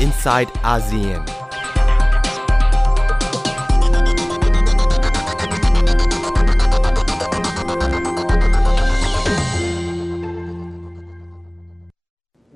inside ASEAN.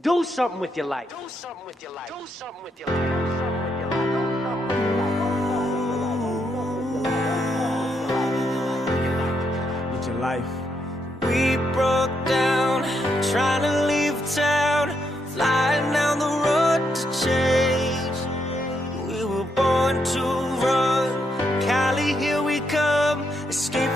Do something with your life. Do something with your life. Do something with your life. life. We broke down, trying to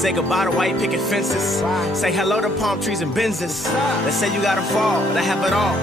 Say goodbye to white picket fences. Say hello to palm trees and Benzes. They say you gotta fall but I have it all.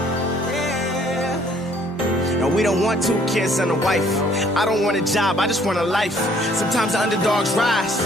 No, we don't want two kids and a wife. I don't want a job, I just want a life. Sometimes the underdogs rise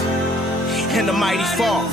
and the mighty fall.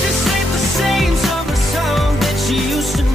This ain't the same summer song that you used to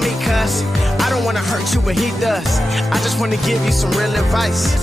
me, cuz I don't wanna hurt you, but he does. I just wanna give you some real advice.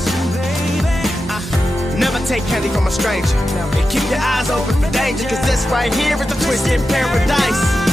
Never take candy from a stranger. And keep your eyes open for danger, cause this right here is the twisted paradise.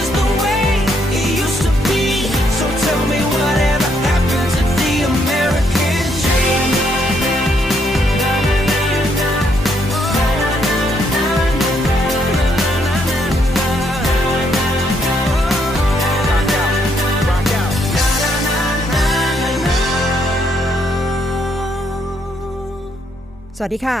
วัสดีค่ะ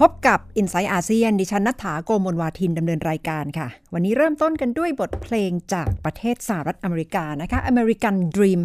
พบกับ i n s i ซต์อาเซียนดิฉันนัฐาโกมลวาทินดำเนินรายการค่ะ วันนี้เริ่มต้นกันด้วยบทเพลงจากประเทศสหรัฐอเมริกานะคะ American Dream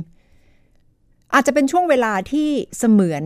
อาจจะเป็นช่วงเวลาที่เสมือน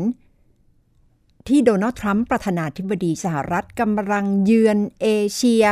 ที่โดนัลด์ทรัมป์ประธานาธิบดีสหรัฐกำลังเยือนเอเชีย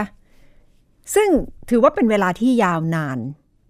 ซึ่งถือว่าเป็นเวลาที่ยาวนาน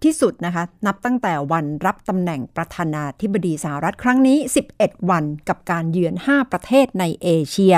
ที่สุดนะคะ นับตั้งแต่วันรับตำแหน่งประธานาธิบดีสหรัฐครั้งนี้ 11 วันกับการเยือน 5 ประเทศในเอเชีย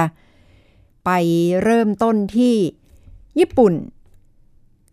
ไปเริ่มต้นที่ญี่ปุ่น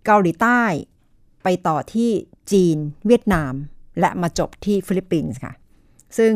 เกาหลีใต้ ไปต่อที่จีน เวียดนาม และมาจบที่ฟิลิปปินส์ค่ะ ซึ่ง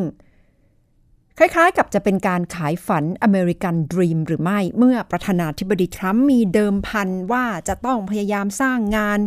คล้ายๆ กับจะเป็นการขายฝันอเมริกันดรีมหรือไม่เมื่อประธานาธิบดีทรัมป์มีเดิมพันว่าจะต้องพยายามสร้างงาน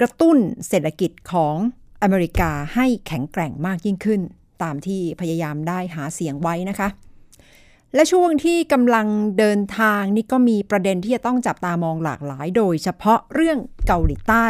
กระตุ้นเศรษฐกิจของอเมริกาให้แข็งแกร่งมากยิ่งขึ้น ตามที่พยายามได้หาเสียงไว้นะคะ และช่วงที่กำลังเดินทางนี่ก็มีประเด็นที่จะต้องจับตามองหลากหลาย โดยเฉพาะเรื่องเกาหลีใต้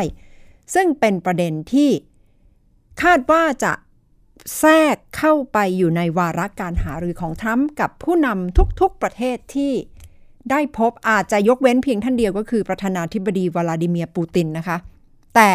ซึ่งเป็นประเด็นที่คาดว่าจะแทรกเข้าไปอยู่ในวาระการหารือของทรัมป์กับผู้นำทุกๆประเทศที่ได้พบอาจจะยกเว้นเพียงท่านเดียวก็คือประธานาธิบดีวลาดิเมียร์ปูตินนะคะ แต่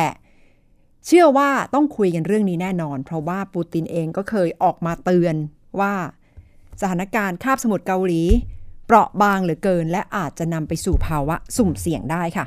เชื่อว่าต้องคุยกันเรื่องนี้แน่นอน เพราะว่าปูตินเองก็เคยออกมาเตือนว่าสถานการณ์คาบสมุทรเกาหลี เปราะบางเหลือเกิน และอาจจะนำไปสู่ภาวะสุ่มเสี่ยงได้ค่ะ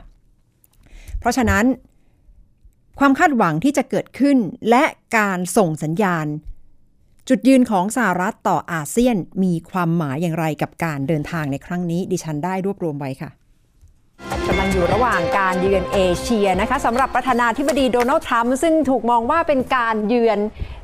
เพราะฉะนั้น ความคาดหวังที่จะเกิดขึ้นและการส่งสัญญาณ จุดยืนของสหรัฐต่ออาเซียนมีความหมายอย่างไรกับการเดินทางในครั้งนี้ ดิฉันได้รวบรวมไว้ค่ะ กำลังอยู่ระหว่างการเยือนเอเชียนะคะสำหรับประธานาธิบดีโดนัลด์ทรัมป์ซึ่งถูกมองว่าเป็นการเยือน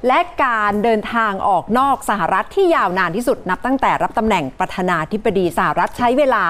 และการเดินทางออกนอกสหรัฐที่ยาวนานที่สุดนับตั้งแต่รับตำแหน่งประธานาธิบดีสหรัฐใช้เวลา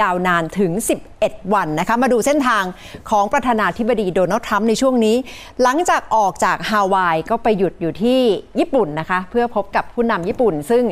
ยาวนานถึง 11 วันนะคะมาดูเส้นทางของประธานาธิบดีโดนัลด์ทรัมป์ในช่วงนี้ หลังจากออกจากฮาวายก็ไปหยุดอยู่ที่ญี่ปุ่นนะคะเพื่อพบกับผู้นำญี่ปุ่น ซึ่ง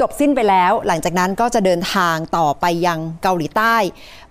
จบสิ้นไปแล้ว หลังจากนั้นก็จะเดินทางต่อไปยังเกาหลีใต้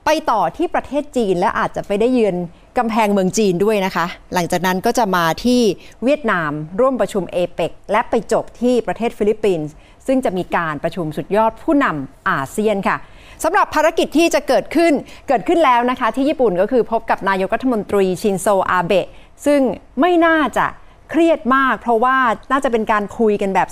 ไปต่อที่ประเทศจีนและอาจจะไปได้เยือนกำแพงเมืองจีนด้วยนะคะ หลังจากนั้นก็จะมาที่เวียดนามร่วมประชุมเอเปกและไปจบที่ประเทศฟิลิปปินส์ซึ่งจะมีการประชุมสุดยอดผู้นำอาเซียนค่ะสำหรับภารกิจที่จะเกิดขึ้นเกิดขึ้นแล้วนะคะ ที่ญี่ปุ่นก็คือพบกับนายกรัฐมนตรีชินโซอาเบะซึ่งไม่น่าจะเครียดมาก เพราะว่าน่าจะเป็นการคุยกันแบบ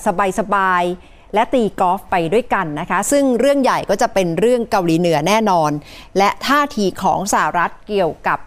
สบายๆ และตีกอล์ฟไปด้วยกันนะคะ ซึ่งเรื่องใหญ่ก็จะเป็นเรื่องเกาหลีเหนือแน่นอน และท่าทีของสหรัฐเกี่ยวกับ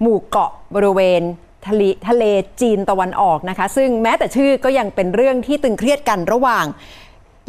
หมู่เกาะบริเวณทะเลทะเลจีนตะวันออกนะคะ ซึ่งแม้แต่ชื่อก็ยังเป็นเรื่องที่ตึงเครียดกันระหว่าง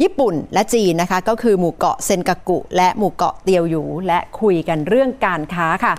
ญี่ปุ่นและจีนนะคะ ก็คือหมู่เกาะเซนกากุ และหมู่เกาะเตียวหยู และคุยกันเรื่องการค้าค่ะ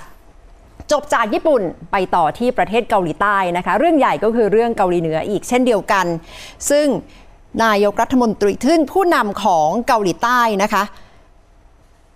จบจากญี่ปุ่นไปต่อที่ประเทศเกาหลีใต้นะคะ เรื่องใหญ่ก็คือเรื่องเกาหลีเหนืออีกเช่นเดียวกัน ซึ่ง นายกรัฐมนตรีทึ่งผู้นำของเกาหลีใต้นะคะ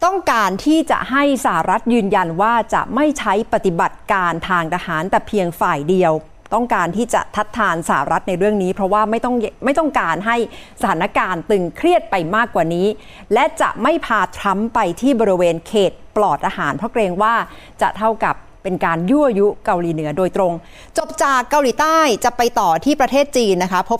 ต้องการที่จะให้สหรัฐยืนยันว่าจะไม่ใช้ปฏิบัติการทางทหารแต่เพียงฝ่ายเดียว ต้องการที่จะทัดทานสหรัฐในเรื่องนี้ เพราะว่าไม่ต้องไม่ต้องการให้สถานการณ์ตึงเครียดไปมากกว่านี้ และจะไม่พาทรัมป์ไปที่บริเวณเขตปลอดอาหาร เพราะเกรงว่าจะเท่ากับ เป็นการยั่วยุเกาหลีเหนือโดยตรง จบจากเกาหลีใต้จะไปต่อที่ประเทศจีนนะคะ พบ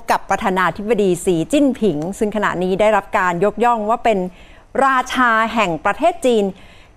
กับประธานาธิบดีสีจิ้นผิง ซึ่งขณะนี้ได้รับการยกย่องว่าเป็นราชาแห่งประเทศจีน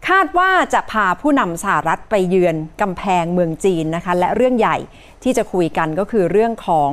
คาดว่าจะพาผู้นำสหรัฐไปเยือนกำแพงเมืองจีนนะคะและเรื่องใหญ่ที่จะคุยกันก็คือเรื่องของ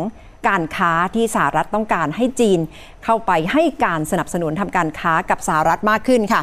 การค้าที่สหรัฐต้องการให้จีน เข้าไปให้การสนับสนุนทำการค้ากับสหรัฐมากขึ้นค่ะ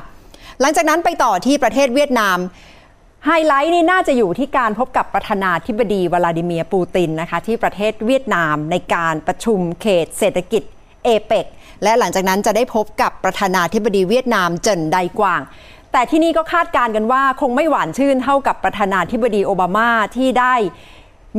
หลังจากนั้นไปต่อที่ประเทศเวียดนาม ไฮไลท์นี่น่าจะอยู่ที่การพบกับประธานาธิบดีวลาดิเมียร์ปูตินนะคะที่ประเทศเวียดนามในการประชุมเขตเศรษฐกิจเอเปกและหลังจากนั้นจะได้พบกับประธานาธิบดีเวียดนามเจินไดกวาง แต่ที่นี่ก็คาดการณ์กันว่าคงไม่หวานชื่นเท่ากับประธานาธิบดีโอบามาที่ได้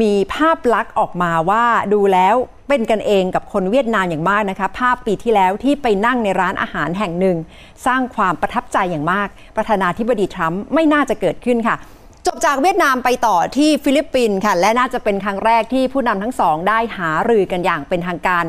มีภาพลักษณ์ออกมาว่าดูแล้ว เป็นกันเองกับคนเวียดนามอย่างมากนะคะ ภาพปีที่แล้วที่ไปนั่งในร้านอาหารแห่งหนึ่ง สร้างความประทับใจอย่างมาก ประธานาธิบดีทรัมป์ไม่น่าจะเกิดขึ้นค่ะจบจากเวียดนามไปต่อที่ฟิลิปปินส์ค่ะ และน่าจะเป็นครั้งแรกที่ผู้นำทั้งสองได้หารือกันอย่างเป็นทางการ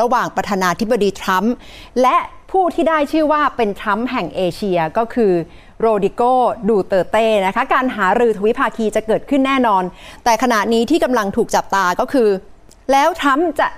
ระหว่างประธานาธิบดีทรัมป์และผู้ที่ได้ชื่อว่าเป็นทรัมป์แห่งเอเชียก็คือโรดิโกดูเตเต้นะคะ การหารือทวิภาคีจะเกิดขึ้นแน่นอน แต่ขณะนี้ที่กำลังถูกจับตาก็คือ แล้วทรัมป์จะ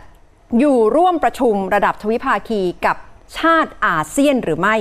อยู่ร่วมประชุมระดับทวิภาคีกับชาติอาเซียนหรือไม่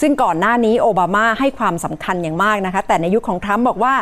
ซึ่งก่อนหน้านี้โอบามาให้ความสำคัญอย่างมากนะคะ แต่ในยุคของทรัมป์บอกว่า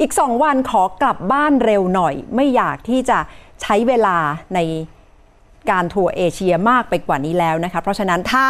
อีกสองวันขอกลับบ้านเร็วหน่อย ไม่อยากที่จะใช้เวลาในการทัวร์เอเชียมากไปกว่านี้แล้วนะคะ เพราะฉะนั้นถ้า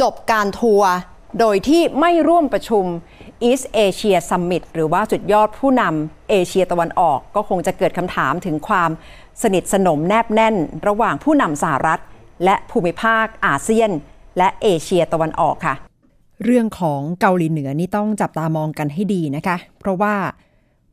จบการทัวร์ โดยที่ไม่ร่วมประชุม East Asia Summit หรือว่าจุดยอดผู้นำเอเชียตะวันออก ก็คงจะเกิดคำถามถึงความสนิทสนมแนบแน่น ระหว่างผู้นำสหรัฐ และภูมิภาคอาเซียน และเอเชียตะวันออกค่ะ เรื่องของเกาหลีเหนือนี่ต้องจับตามองกันให้ดีนะคะ เพราะว่า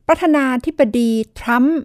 ประธานาธิบดีทรัมป์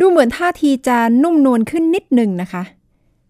ดูเหมือนท่าทีจะนุ่มนวลขึ้นนิดนึงนะคะ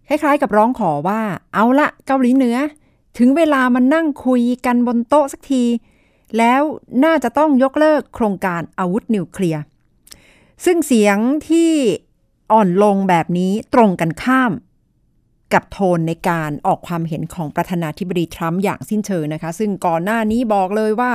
คล้ายๆกับร้องขอว่าเอาละเกาหลีเหนือ ถึงเวลามันนั่งคุยกันบนโต๊ะสักที แล้วน่าจะต้องยกเลิกโครงการอาวุธนิวเคลียร์ ซึ่งเสียงที่อ่อนลงแบบนี้ตรงกันข้าม กับโทนในการออกความเห็นของประธานาธิบดีทรัมป์อย่างสิ้นเชิงนะคะ ซึ่งก่อนหน้านี้บอกเลยว่า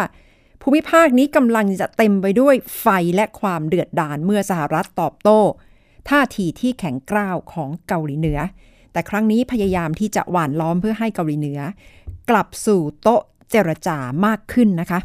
ภูมิภาคนี้กำลังจะเต็มไปด้วยไฟและความเดือดดาลเมื่อสหรัฐตอบโต้ท่าทีที่แข็งกร้าวของเกาหลีเหนือ แต่ครั้งนี้พยายามที่จะหว่านล้อมเพื่อให้เกาหลีเหนือ กลับสู่โต๊ะเจรจามากขึ้นนะคะ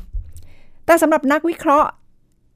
แต่สำหรับนักวิเคราะห์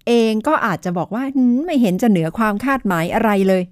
เองก็อาจจะบอกว่าไม่เห็นจะเหนือความคาดหมายอะไรเลย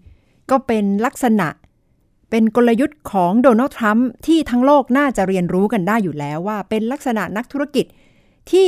ก็เป็นลักษณะเป็นกลยุทธ์ของโดนัลด์ทรัมป์ที่ทั้งโลกน่าจะเรียนรู้กันได้อยู่แล้วว่า เป็นลักษณะนักธุรกิจที่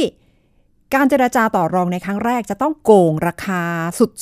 การเจราจาต่อรองในครั้งแรกจะต้องโกงราคา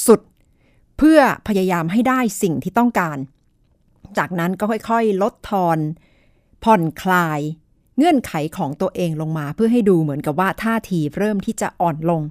สุดๆ เพื่อพยายามให้ได้สิ่งที่ต้องการ จากนั้นก็ค่อยๆ ลดทอน ผ่อนคลาย เงื่อนไขของตัวเองลงมาเพื่อให้ดูเหมือนกับว่าท่าทีเริ่มที่จะอ่อนลง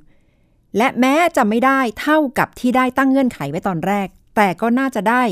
และแม้จะไม่ได้เท่ากับที่ได้ตั้งเงื่อนไขไว้ตอนแรก แต่ก็น่าจะได้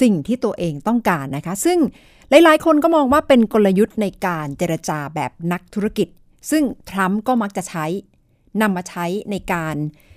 สิ่งที่ตัวเองต้องการนะคะ ซึ่งหลายๆ คนก็มองว่าเป็นกลยุทธ์ในการเจรจาแบบนักธุรกิจ ซึ่งทรัมป์ก็มักจะใช้นำมาใช้ในการเ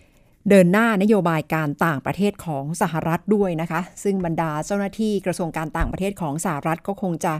เดินหน้านโยบายการต่างประเทศของสหรัฐด้วยนะคะ ซึ่งบรรดาเจ้าหน้าที่กระทรวงการต่างประเทศของสหรัฐก็คงจะ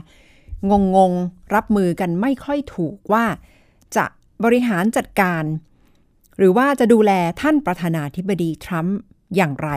งงงๆรับมือกันไม่ค่อยถูกว่าจะบริหารจัดการ หรือว่าจะดูแลท่านประธานาธิบดีทรัมป์อย่างไร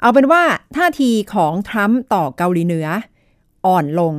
เอาเป็นว่าท่าทีของทรัมป์ต่อเกาหลีเหนือ อ่อนลง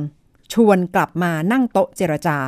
ชวนกลับมานั่งโต๊ะเจรจา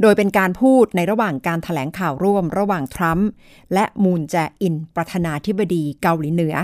โดยเป็นการพูดในระหว่างการถแถลงข่าวร่วมระหว่างทรัมป์และมูนแจอินประธานาธิบดีเกาหลีเหนือ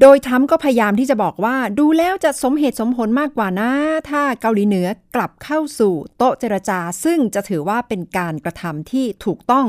โดยทรัมป์ก็พยายามที่จะบอกว่าดูแล้วจะสมเหตุสมผลมากกว่านะ ถ้าเกาหลีเหนือกลับเข้าสู่โต๊ะเจรจา ซึ่งจะถือว่าเป็นการกระทำที่ถูกต้อง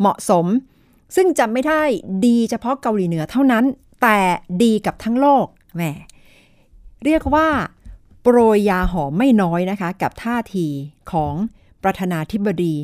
เหมาะสม ซึ่งจะไม่ได้ดีเฉพาะเกาหลีเหนือเท่านั้น แต่ดีกับทั้งโลกแหมเรียกว่าโปรยยาหอมไม่น้อยนะคะ กับท่าทีของ ประธานาธิบดี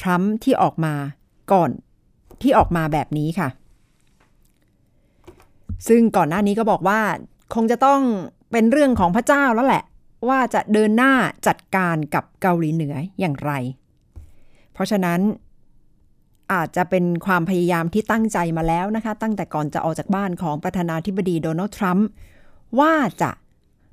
ทรัมป์ที่ออกมาก่อนที่ออกมาแบบนี้ค่ะ ซึ่งก่อนหน้านี้ก็บอกว่าคงจะต้องเป็นเรื่องของพระเจ้าแล้วแหละ ว่าจะเดินหน้าจัดการกับเกาหลีเหนืออย่างไร เพราะฉะนั้นอาจจะเป็นความพยายามที่ตั้งใจมาแล้วนะคะ ตั้งแต่ก่อนจะออกจากบ้านของประธานาธิบดีโดนัลด์ทรัมป์ว่าจะ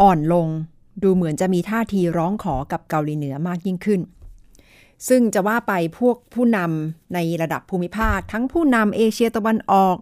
อ่อนลง ดูเหมือนจะมีท่าทีร้องขอกับเกาหลีเหนือมากยิ่งขึ้น ซึ่งจะว่าไปพวกผู้นำในระดับภูมิภาค ทั้งผู้นำเอเชียตะวันออก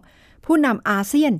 ผู้นำอาเซียน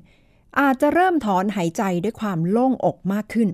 อาจจะเริ่มถอนหายใจด้วยความโล่งอกมากขึ้น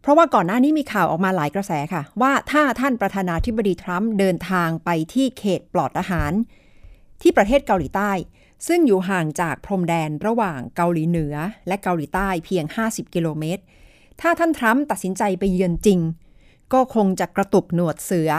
เพราะว่าก่อนหน้านี้มีข่าวออกมาหลายกระแสค่ะ ว่าถ้าท่านประธานาธิบดีทรัมป์เดินทางไปที่เขตปลอดอาหาร ที่ประเทศเกาหลีใต้ซึ่งอยู่ห่างจากพรมแดนระหว่างเกาหลีเหนือและเกาหลีใต้เพียง 50 กิโลเมตร ถ้าท่านทรัมป์ตัดสินใจไปเยือนจริง ก็คงจะกระตุกหนวดเสือ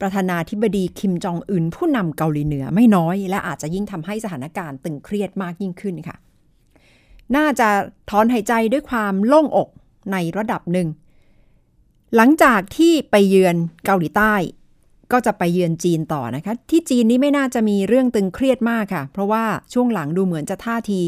ประธานาธิบดีคิมจองอึนผู้นำเกาหลีเหนือไม่น้อย และอาจจะยิ่งทำให้สถานการณ์ตึงเครียดมากยิ่งขึ้นค่ะ น่าจะถอนหายใจด้วยความโล่งอกในระดับหนึ่ง หลังจากที่ไปเยือนเกาหลีใต้ ก็จะไปเยือนจีนต่อนะคะ ที่จีนนี้ไม่น่าจะมีเรื่องตึงเครียดมากค่ะ เพราะว่าช่วงหลังดูเหมือนจะท่าที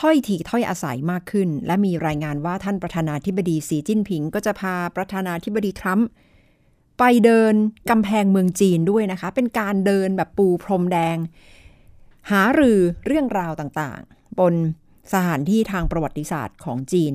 ถ้อยทีถ้อยอาศัยมากขึ้น และมีรายงานว่าท่านประธานาธิบดีสีจิ้นผิง ก็จะพาประธานาธิบดีทรัมป์ไปเดินกำแพงเมืองจีนด้วยนะคะ เป็นการเดินแบบปูพรมแดง หารือเรื่องราวต่างๆ บนสถานที่ทางประวัติศาสตร์ของจีน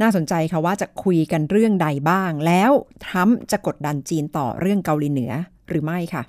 น่าสนใจค่ะว่าจะคุยกันเรื่องใดบ้าง แล้วทรัมป์จะกดดันจีนต่อเรื่องเกาหลีเหนือหรือไม่ค่ะ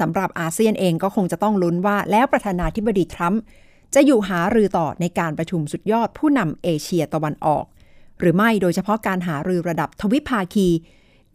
สำหรับอาเซียนเองก็คงจะต้องลุ้นว่าแล้วประธานาธิบดีทรัมป์ จะอยู่หารือต่อในการประชุมสุดยอดผู้นำเอเชียตะวันออก หรือไม่โดยเฉพาะการหารือระดับทวิภาคี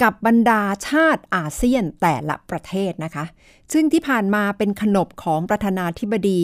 กับบรรดาชาติอาเซียนแต่ละประเทศนะคะ ซึ่งที่ผ่านมาเป็นขนบของประธานาธิบดี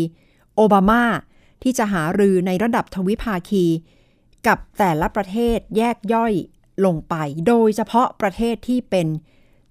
โอบามา ที่จะหารือในระดับทวิภาคี กับแต่ละประเทศแยกย่อยลงไป โดยเฉพาะประเทศที่เป็น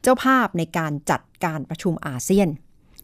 เจ้าภาพในการจัดการประชุมอาเซียน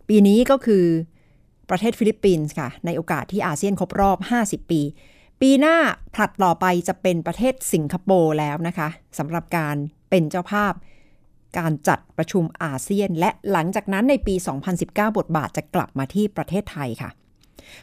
ปีนี้ก็คือ ประเทศฟิลิปปินส์ค่ะ ในโอกาสที่อาเซียนครบรอบ 50 ปี ปีหน้าผลัดต่อไปจะเป็นประเทศสิงคโปร์แล้วนะคะสำหรับการเป็นเจ้าภาพ การจัดประชุมอาเซียน และหลังจากนั้นในปี 2019 บทบาทจะกลับมาที่ประเทศไทยค่ะ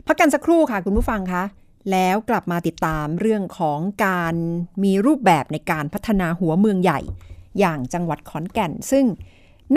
พักกันสักครู่ค่ะคุณผู้ฟังคะแล้วกลับมาติดตามเรื่องของการมีรูปแบบในการพัฒนาหัวเมืองใหญ่ อย่างจังหวัดขอนแก่น ซึ่ง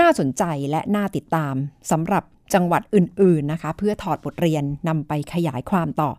น่าสนใจและน่าติดตามสำหรับ จังหวัดอื่น ๆนะคะ เพื่อถอดบทเรียนนำไปขยายความต่อ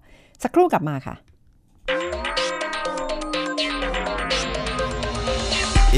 สักครู่กลับมาค่ะ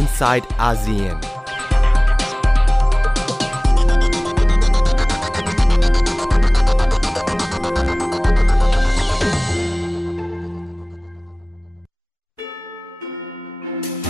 Inside ASEAN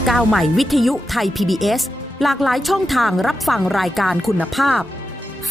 ก้าวใหม่วิทยุไทย PBS หลากหลายช่องทางรับฟังรายการคุณภาพ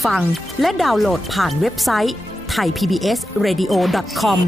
ฟังและดาวน์โหลดผ่านเว็บไซต์ thaipbsradio.com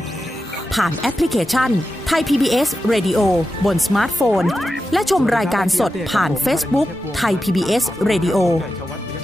ผ่านแอปพลิเคชัน Thai PBS Radio บนสมาร์ทโฟน และชมรายการสดผ่าน Facebook Thai PBS Radio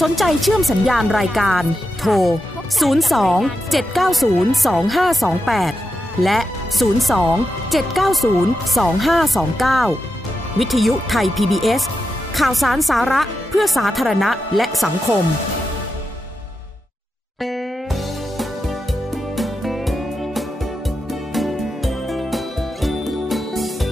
สนใจเชื่อมสัญญาณรายการ โทร 02 790 2528 และ 02 790 2529 วิทยุไทย PBS ข่าวสารสาระเพื่อสาธารณะและสังคม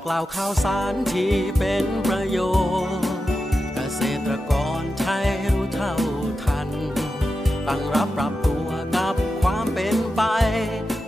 บอกเล่าข่าวสารที่เป็นประโยชน์ เกษตรกรไทยรู้เท่าทัน ตั้งรับปรับตัวกับความเป็นไป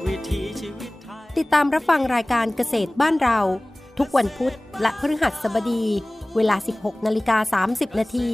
วิถีชีวิตไทย ติดตามรับฟังรายการเกษตรบ้านเรา ทุกวันพุธและพฤหัสบดี เวลา 16นาฬิกา30 นาที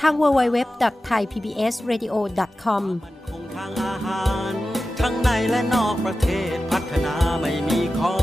ทาง www.thaipbsradio.com คงทางอาหาร ทั้งในและนอกประเทศพัฒนาไม่มีขอ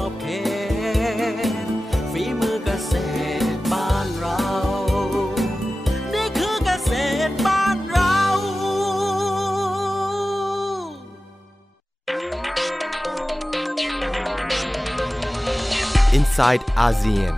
inside ASEAN.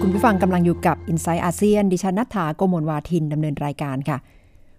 คุณผู้ฟังกำลังอยู่กับ i n s i ซต์อาเซียนดิฉันนัฐถาโกมลวาทินดำเนินรายการค่ะ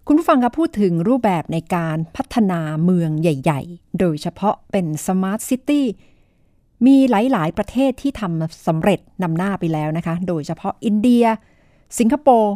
คุณผู้ฟังคะพูดถึงรูปแบบในการพัฒนาเมืองใหญ่ ๆ โดยเฉพาะเป็นสมาร์ทซิตี้มีหลาย ๆ ประเทศที่ทำสำเร็จนำหน้าไปแล้วนะคะ โดยเฉพาะอินเดีย สิงคโปร์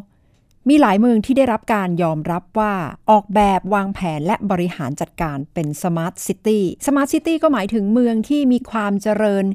มีหลายเมืองที่ได้รับการยอมรับว่าออกแบบวางแผนและบริหารจัดการเป็น smart city smart city ก็หมายถึงเมืองที่มีความเจริญ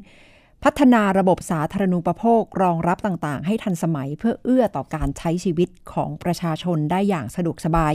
พัฒนาระบบสาธารณูปโภครองรับต่างๆ ให้ทันสมัยเพื่อเอื้อต่อการใช้ชีวิตของประชาชนได้อย่างสะดวกสบาย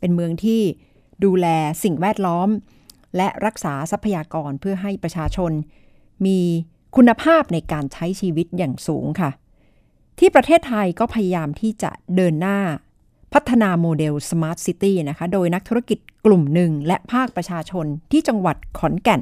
เป็นเมืองที่ดูแลสิ่งแวดล้อม และรักษาทรัพยากรเพื่อให้ประชาชน มีคุณภาพในการใช้ชีวิตอย่างสูงค่ะ ที่ประเทศไทยก็พยายามที่จะเดินหน้าพัฒนาโมเดล Smart City นะคะ โดยนักธุรกิจกลุ่มหนึ่งและภาคประชาชนที่จังหวัดขอนแก่น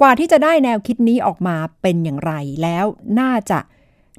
กว่าที่จะได้แนวคิดนี้ออกมาเป็นอย่างไรแล้วน่าจะ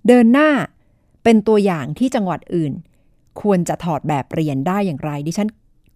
เดินหน้าเป็นตัวอย่างที่จังหวัดอื่น ควรจะถอดแบบเรียนได้อย่างไร ดิฉัน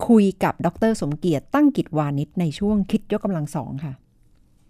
คุยกับดร สมเกียรติตั้งกิจวานิชในช่วงคิดยกกำลังสองค่ะ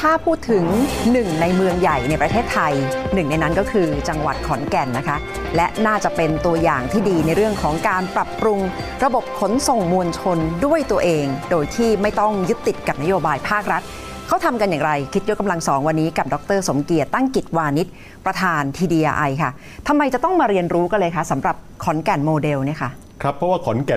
ถ้าพูดถึงหนึ่งในเมืองใหญ่ในประเทศไทยหนึ่งในนั้นก็คือจังหวัดขอนแก่นนะคะ และน่าจะเป็นตัวอย่างที่ดีในเรื่องของการปรับปรุง ระบบขนส่งมวลชนด้วยตัวเอง โดยที่ไม่ต้องยึดติดกับนโยบายภาครัฐ เขาทำกันอย่างไร คิดยกกำลังสองวันนี้กับดร สมเกียรติตั้งกิจวานิชย์ประธาน TDRI ค่ะทำไมจะต้องมาเรียนรู้กันเลยคะสำหรับขอนแก่นโมเดลเนี่ยค่ะครับเพราะว่าขอนแก่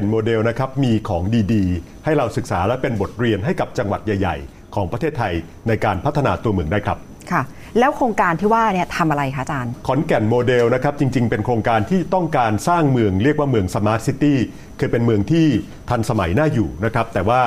นโมเดลนะครับมีของดีๆ ให้เราศึกษาและเป็นบทเรียนให้กับจังหวัดใหญ่ๆ ของประเทศไทยในการพัฒนาตัวเมืองได้ครับค่ะแล้วโครงการที่ว่าเนี่ยทำอะไรคะอาจารย์ ขอนแก่นโมเดลนะครับจริง ๆ เป็นโครงการที่ต้องการสร้างเมืองเรียกว่าเมือง smart city คือเป็นเมืองที่ทันสมัยน่าอยู่นะครับแต่ว่า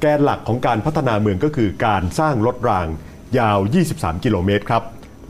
แกนหลักของการพัฒนาเมืองก็คือการสร้างรถรางยาว 23 กิโลเมตรครับ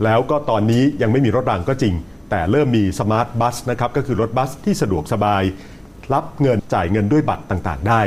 แล้วก็ตอนนี้ยังไม่มีรถรางก็จริง แต่เริ่มมี smart bus นะครับก็คือรถบัสที่สะดวกสบาย รับเงินจ่ายเงินด้วยบัตรต่างๆ ได้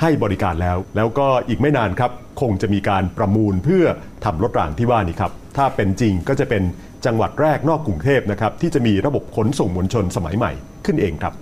ให้บริการแล้ว แล้วก็อีกไม่นานครับ คงจะมีการประมูลเพื่อทำรถรางที่ว่านี้ครับ ถ้าเป็นจริงก็จะเป็นจังหวัดแรกนอกกรุงเทพนะครับ ที่จะมีระบบขนส่งมวลชนสมัยใหม่ขึ้นเองครับ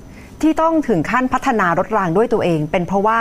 ที่ต้องถึงขั้นพัฒนารถรางด้วยตัวเอง เป็นเพราะว่า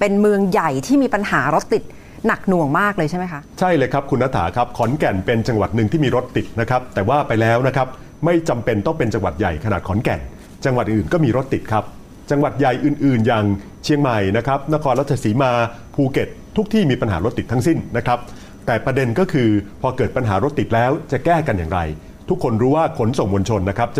เป็นเมืองใหญ่ที่มีปัญหารถติดหนักหน่วงมากเลยใช่ไหมคะใช่เลยครับคุณนัฐาครับขอนแก่นเป็นจังหวัดหนึ่งที่มีรถติดนะครับแต่ว่าไปแล้วนะครับไม่จำเป็นต้องเป็นจังหวัดใหญ่ขนาดขอนแก่น จังหวัดอื่นก็มีรถติดครับ จังหวัดใหญ่อื่น ๆ อย่างเชียงใหม่นะครับนครราชสีมาภูเก็ต ทุกที่มีปัญหารถติดทั้งสิ้นนะครับ แต่ประเด็นก็คือพอเกิดปัญหารถติดแล้วจะแก้กันอย่างไร ทุกคนรู้ว่าขนส่งมวลชนนะครับจ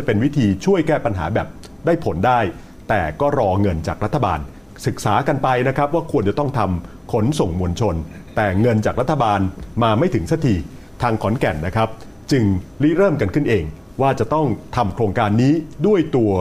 ะเป็นวิธีช่วยแก้ปัญหาแบบได้ผลได้ แต่ก็รอเงินจากรัฐบาล ศึกษากันไปนะครับว่าควรจะต้องทำขนส่งมวลชน แต่เงินจากรัฐบาลมาไม่ถึงสักทีทางขอนแก่นนะครับ จึงริเริ่มกันขึ้นเองว่าจะต้องทำโครงการนี้ด้วยตัว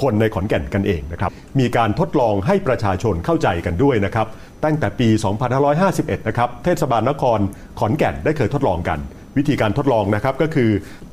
คนในขอนแก่นกันเองนะครับ มีการทดลองให้ประชาชนเข้าใจกันด้วยนะครับ ตั้งแต่ปี 2551 นะครับ เทศบาลนครขอนแก่นได้เคยทดลองกัน วิธีการทดลองนะครับก็คือ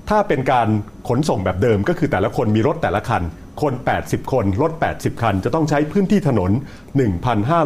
ถ้าเป็นการขนส่งแบบเดิมก็คือแต่ละคนมีรถแต่ละคัน คน 80 คน รถ 80 คัน จะต้องใช้พื้นที่ถนน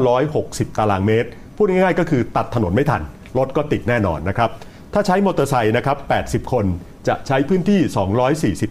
1,560 ตารางเมตร พูดง่ายๆ ก็คือตัดถนนไม่ทัน รถก็ติดแน่นอนนะครับ ถ้าใช้มอเตอร์ไซค์นะครับ 80 คน จะใช้พื้นที่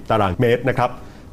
240 ตารางเมตรนะครับ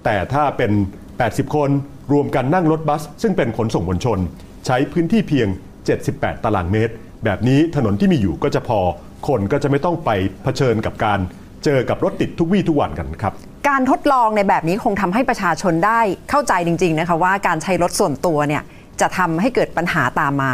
แต่ถ้าเป็น 80 คนรวมกันนั่งรถบัส ซึ่งเป็นขนส่งมวลชน ใช้พื้นที่เพียง 78 ตารางเมตร แบบนี้ถนนที่มีอยู่ก็จะพอ คนก็จะไม่ต้องไปเผชิญกับการเจอกับรถติดทุกวี่ทุกวันกันครับการทดลองในแบบนี้คงทำให้ประชาชนได้เข้าใจจริง ๆ นะคะว่าการใช้รถส่วนตัวเนี่ยจะทำให้เกิดปัญหาตามมา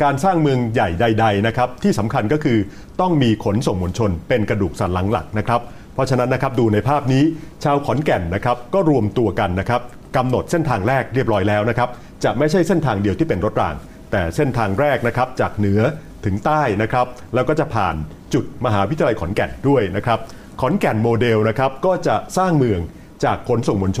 การสร้างเมืองใหญ่ใด ๆ นะครับ ที่สำคัญก็คือต้องมีขนส่งมวลชนเป็นกระดูกสันหลังหลักนะครับ เพราะฉะนั้นนะครับดูในภาพนี้ชาวขอนแก่นนะครับก็รวมตัวกันนะครับกำหนดเส้นทางแรกเรียบร้อยแล้วนะครับจะไม่ใช่เส้นทางเดียวที่เป็นรถราง แต่เส้นทางแรกนะครับจากเหนือถึงใต้นะครับแล้วก็จะผ่านจุดมหาวิทยาลัยขอนแก่นด้วยนะครับขอนแก่นโมเดลนะครับก็จะสร้างเมืองจากขนส่งมวลช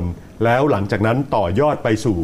น แล้วหลังจากนั้นต่อยอดไปสู่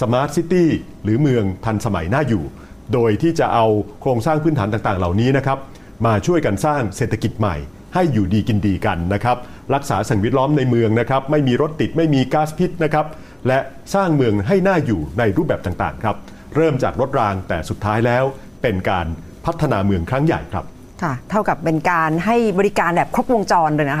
smart city หรือเมืองทันสมัยน่าอยู่ โดยที่จะเอาโครงสร้างพื้นฐานต่างๆ เหล่านี้นะครับมาช่วยกันสร้างเศรษฐกิจใหม่ ให้อยู่ดีกินดีกันนะครับรักษาสิ่งแวดล้อมในเมืองนะครับไม่มีรถติดไม่มีก๊าซพิษนะครับและสร้างเมืองให้น่าอยู่ในรูปแบบต่างๆครับเริ่มจากรถรางแต่สุดท้ายแล้ว เป็นการพัฒนาเมืองครั้งใหญ่ครับค่ะเท่ากับเป็นการให้บริการแบบครบวงจรเลยนะ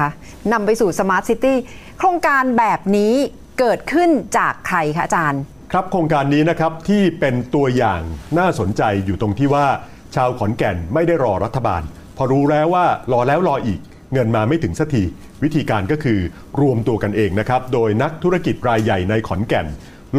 คะนำไปสู่ smart city โครงการแบบนี้เกิดขึ้นจากใครคะอาจารย์ ครับโครงการนี้นะครับที่เป็นตัวอย่างน่าสนใจอยู่ตรงที่ว่า ชาวขอนแก่นไม่ได้รอรัฐบาล พอรู้แล้วว่ารอแล้วรออีกเงินมาไม่ถึงสักทีวิธีการก็คือรวมตัวกันเองนะครับ โดยนักธุรกิจรายใหญ่ในขอนแก่น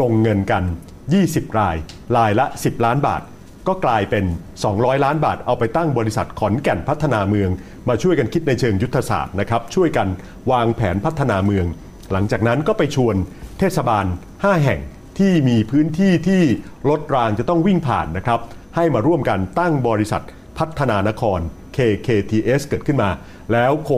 ลงเงินกัน 20 ราย รายละ 10 ล้านบาท ก็กลายเป็น 200 ล้านบาทเอาไปตั้งบริษัทขอนแก่นพัฒนาเมือง มาช่วยกันคิดในเชิงยุทธศาสตร์นะครับ ช่วยกันวางแผนพัฒนาเมือง หลังจากนั้นก็ไปชวนเทศบาล 5 แห่งที่มีพื้นที่ที่รถรางจะต้องวิ่งผ่านนะครับ ให้มาร่วมกันตั้งบริษัทพัฒนานคร KKTS เกิดขึ้นมา แล้วโคร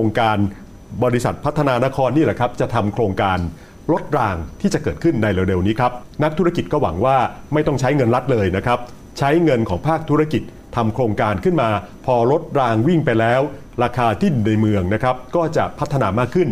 งการบริษัทพัฒนานครนี่แหละครับจะทำโครงการรถรางที่จะเกิดขึ้นในเร็วๆนี้ครับนักธุรกิจก็หวังว่าไม่ต้องใช้เงินรัฐเลยนะครับใช้เงินของภาคธุรกิจทำโครงการขึ้นมา พอรถรางวิ่งไปแล้ว ราคาที่ในเมืองนะครับก็จะพัฒนามากขึ้น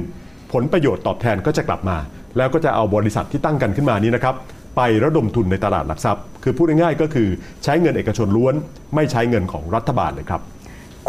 ผลประโยชน์ตอบแทนก็จะกลับมา แล้วก็จะเอาบริษัทที่ตั้งกันขึ้นมานี้นะครับ ไประดมทุนในตลาดหลักทรัพย์ คือพูดง่ายๆก็คือใช้เงินเอกชนล้วน ไม่ใช้เงินของรัฐบาลเลยครับ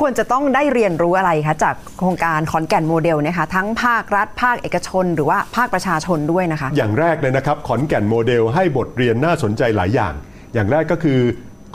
ควรจะต้องได้เรียนรู้อะไรคะจากโครงการขอนแก่นโมเดลนะคะทั้งภาครัฐ ภาคเอกชน หรือว่าภาคประชาชนด้วยนะคะ อย่างแรกเลยนะครับขอนแก่นโมเดลให้บทเรียนน่าสนใจหลายอย่าง อย่างแรกก็คือ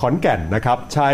ขอนแก่นนะครับใช้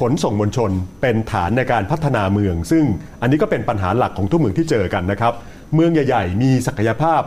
ขนส่งมวลชนเป็นฐานในการพัฒนาเมือง ซึ่งอันนี้ก็เป็นปัญหาหลักของทุกเมืองที่เจอกันนะครับ เมืองใหญ่ ๆ มีศักยภาพ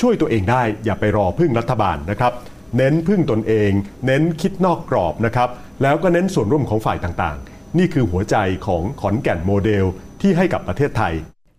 ช่วยตัวเองได้ อย่าไปรอพึ่งรัฐบาลนะครับเน้นพึ่งตนเอง เน้นคิดนอกกรอบนะครับแล้วก็เน้นส่วนร่วมของฝ่ายต่าง นี่คือหัวใจของขอนแก่นโมเดลที่ให้กับประเทศไทย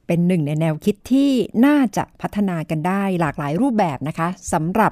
เป็นหนึ่งในแนวคิดที่น่าจะพัฒนากันได้หลากหลายรูปแบบนะคะสำหรับ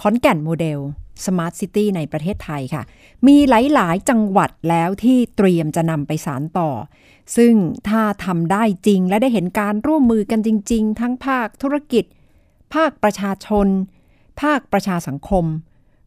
ขอนแก่นโมเดล Smart City ในประเทศไทยค่ะ มีหลาย ๆ จังหวัดแล้วที่เตรียมจะนำไปสารต่อ ซึ่งถ้าทำได้จริงและได้เห็นการร่วมมือกันจริง ๆ ทั้งภาคธุรกิจ ภาคประชาชน ภาคประชาสังคม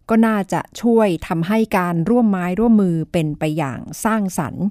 ก็น่าจะช่วยทำให้การร่วมไม้ร่วมมือเป็นไปอย่างสร้างสรรค์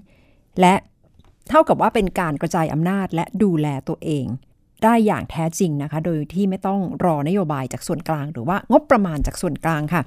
และเท่ากับว่าเป็นการกระจายอำนาจและดูแลตัวเอง ได้อย่างแท้จริงนะคะ โดยที่ไม่ต้องรอนโยบายจากส่วนกลาง หรือว่างบประมาณจากส่วนกลางค่ะ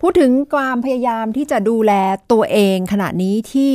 พูดถึงความพยายามที่จะดูแลตัวเองขณะนี้ที่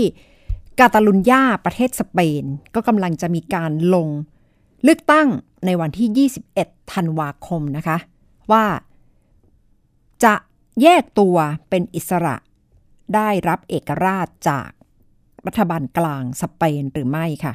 กาตาลุญญาประเทศสเปน ก็กำลังจะมีการลงเลือกตั้งในวันที่ 21 ธันวาคมนะคะ ว่า จะแยกตัวเป็นอิสระ ได้รับเอกราชจากรัฐบาลกลางสเปนหรือไม่ค่ะ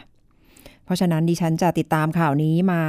เพราะฉะนั้นดิฉันจะติดตามข่าวนี้มา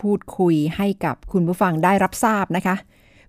พูดคุยให้กับคุณผู้ฟังได้รับทราบนะคะ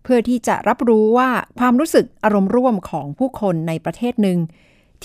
เพื่อที่จะรับรู้ว่าความรู้สึกอารมณ์ร่วมของผู้คนในประเทศหนึ่ง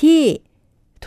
ที่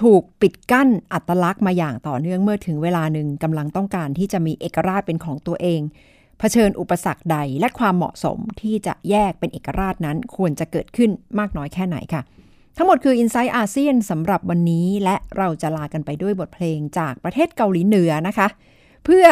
ถูกปิดกั้นอัตลักษณ์มาอย่างต่อเนื่องเมื่อถึงเวลาหนึ่งกำลังต้องการที่จะมีเอกราชเป็นของตัวเอง เผชิญอุปสรรคใดและความเหมาะสมที่จะแยกเป็นเอกราชนั้นควรจะเกิดขึ้นมากน้อยแค่ไหนค่ะ ทั้งหมดคือ i n s i ซต์อาเซียนสำหรับวันนี้ และเราจะลากันไปด้วยบทเพลงจากประเทศเกาหลีเหนือนะคะ เพื่อ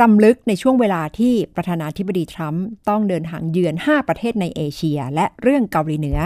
รำลึกในช่วงเวลาที่ประธานาธิบดีทรัมป์ต้องเดินทางเยือน 5 ประเทศในเอเชีย และเรื่องเกาหลีเหนือ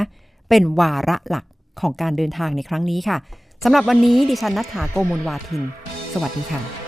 เป็นวาระหลักของการเดินทางในครั้งนี้ค่ะสำหรับวันนี้ดิฉันนัฐาโกมลวาทิน สวัสดีค่ะ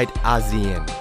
inside ASEAN.